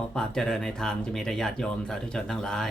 ขอความเจริญในธรรมจะมีญาติโยมสาธุชนทั้งหลาย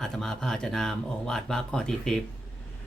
อาตมาภาจะนำองค์วาดว่าข้อที่สิบ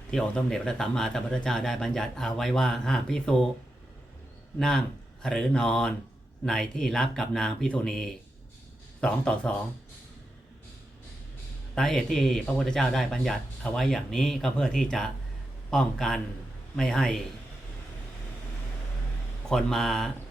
ที่องค์สมเด็จพระสัมมาสัมพุทธเจ้าได้บัญญัติเอาไว้ว่าห้ามพิสุนั่งหรือนอนในที่รับกับนางพิสุณีสองต่อสองสาเหตุที่พระพุทธเจ้าได้บัญญัติเอาไว้อย่างนี้ก็เพื่อที่จะป้องกันไม่ให้ คนมา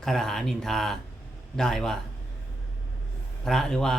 คารหานินทาได้ว่า พระหรือว่า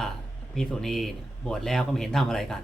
พิสุณีเนี่ยบวชแล้วก็ไม่เห็นทำอะไรกัน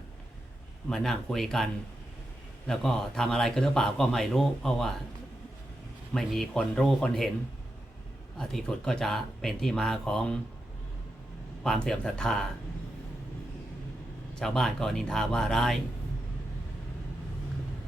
มานั่งคุยกัน แล้วก็ทำอะไรกันหรือเปล่าก็ไม่รู้ เพราะว่าไม่มีคนรู้คนเห็นอาทิสุดก็จะเป็นที่มาของความเสื่อมศรัทธา ชาวบ้านก็นินทาว่าร้าย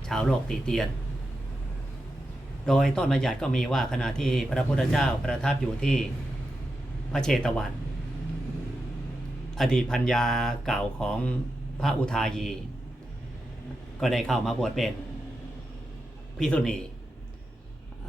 ชาวโลกติเตียน โดยต้นบัญญัติก็มีว่าขณะที่พระพุทธเจ้าประทับอยู่ที่พระเชตวัน อดีตพัญญาเก่าของพระอุทายี ก็ได้เข้ามาบวชเป็นพิสุณี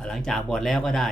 หลังจากบวชแล้วก็ได้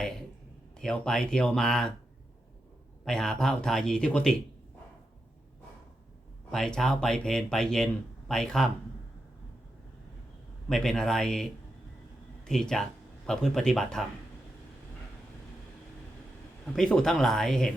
เที่ยวไปเที่ยวมา ไปหาพระอุทายีที่กุฏิไปเช้าไปเพลไปเย็นไปค่ำไม่เป็นอะไรที่จะประพฤติปฏิบัติธรรมพิสูจน์ทั้งหลายเห็น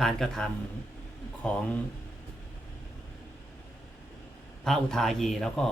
การกระทำ พระอุทายีแล้วก็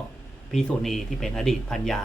พิสุณีที่เป็นอดีตพัญญา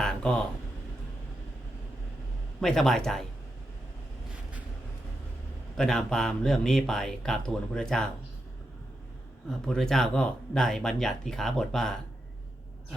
ต่างก็ ไม่สบายใจ ก็นำความเรื่องนี้ไปกราบทูลพระพุทธเจ้าพระพุทธเจ้าก็ได้บัญญัติที่ขาบทว่า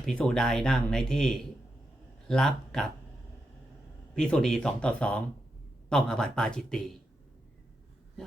พิสูจใดนั่งในที่รับกับพิสูณีสองต่อสองต้องอบัติปาจิตตี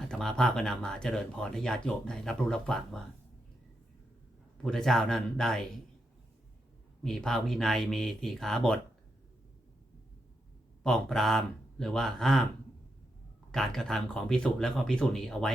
อาตมาภาพก็นำมาเจริญพรให้ญาติโยมได้รับรู้รับฟังว่าพุทธเจ้านั้นได้ มีภาวินัยมีตีขาบทป้องปรามหรือว่าห้าม การกระทำของพิสุและก็พิสุนีเอาไว้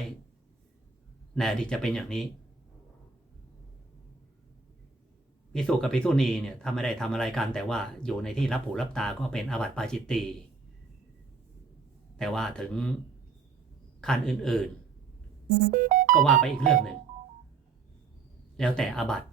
ในอดีตจะเป็นอย่างนี้พิสุกับพิสุนีเนี่ยถ้าไม่ได้ทำอะไรกัน แต่ว่าอยู่ในที่รับหูรับตาก็เป็นอาบัติปาจิตตีแต่ว่าถึง ขั้นอื่นๆ ก็ว่าไปอีกเรื่องหนึ่ง แล้วแต่อาบัต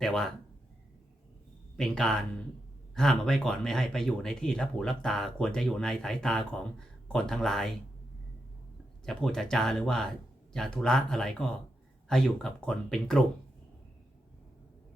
แต่ว่า เป็นการห้ามเอาไว้ก่อนไม่ให้ไปอยู่ในที่รับหูรับตาควรจะอยู่ในสายตาของคนทั้งหลาย จะพูดจะจาหรือว่าจะธุระอะไรก็ให้อยู่กับคนเป็นกลุ่ม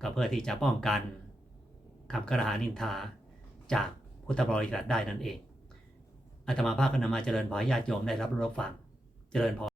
ก็เพื่อที่จะป้องกันคำกระหานินทาจากพุทธบริษัทได้นั่นเอง อาตมาภาคก็นำมาเจริญพรญาติโยมได้รับรู้รับฟัง เจริญพร